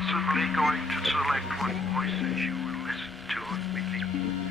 possibly going to select what voices you will listen to and believe.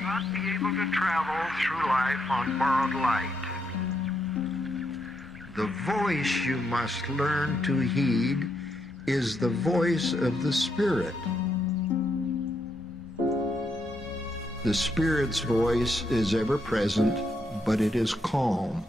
Not be able to travel through life on borrowed light. The voice you must learn to heed is the voice of the Spirit. The Spirit's voice is ever present, but it is calm.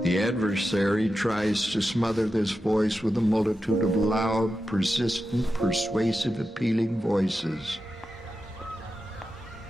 The adversary tries to smother this voice with a multitude of loud, persistent, persuasive, appealing voices.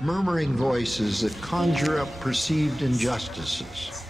Murmuring voices that conjure up perceived injustices.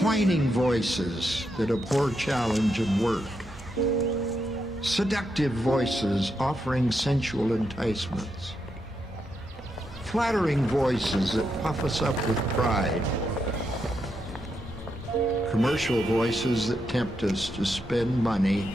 Whining voices that abhor challenge and work. Seductive voices offering sensual enticements. Flattering voices that puff us up with pride commercial voices that tempt us to spend money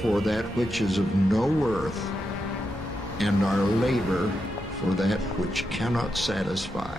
for that which is of no worth and our labor for that which cannot satisfy.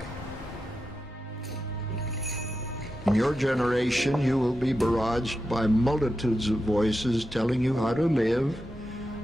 In your generation, you will be barraged by multitudes of voices telling you how to live,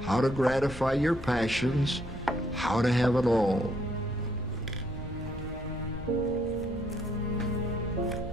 how to gratify your passions, how to have it all.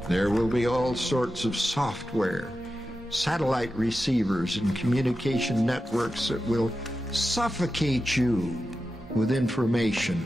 There will be all sorts of software, satellite receivers, and communication networks that will suffocate you with information.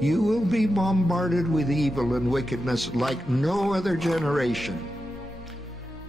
You will be bombarded with evil and wickedness like no other generation.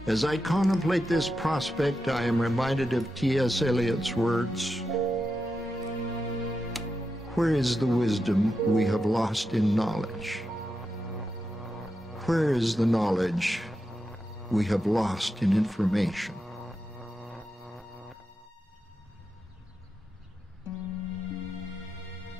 As I contemplate this prospect, I am reminded of T.S. Eliot's words. Where is the wisdom we have lost in knowledge? Where is the knowledge we have lost in information?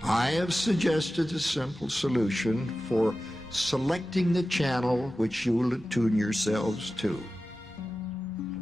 I have suggested a simple solution for selecting the channel which you will attune yourselves to.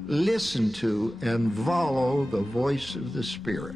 Listen to and follow the voice of the Spirit.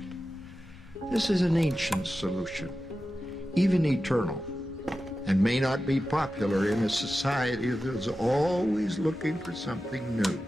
This is an ancient solution, even eternal and may not be popular in a society that is always looking for something new.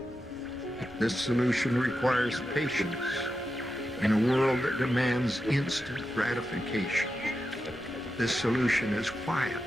This solution requires patience in a world that demands instant gratification. This solution is quiet,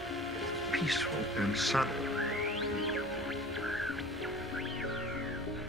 peaceful, and subtle.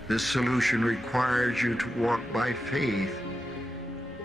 This solution requires you to walk by faith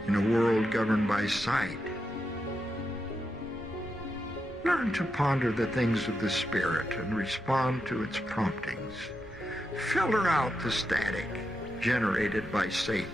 in a world governed by sight. Learn to ponder the things of the Spirit and respond to its promptings. Filter out the static generated by Satan.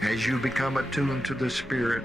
As you become attuned to the Spirit,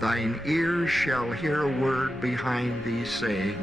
thine ears shall hear a word behind thee saying,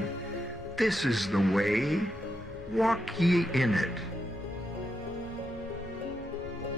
This is the way, walk ye in it.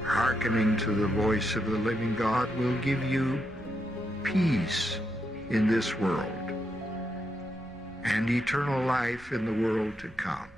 Hearkening to the voice of the living God will give you peace in this world and eternal life in the world to come.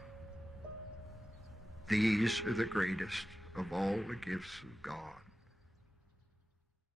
These are the greatest of all the gifts of God.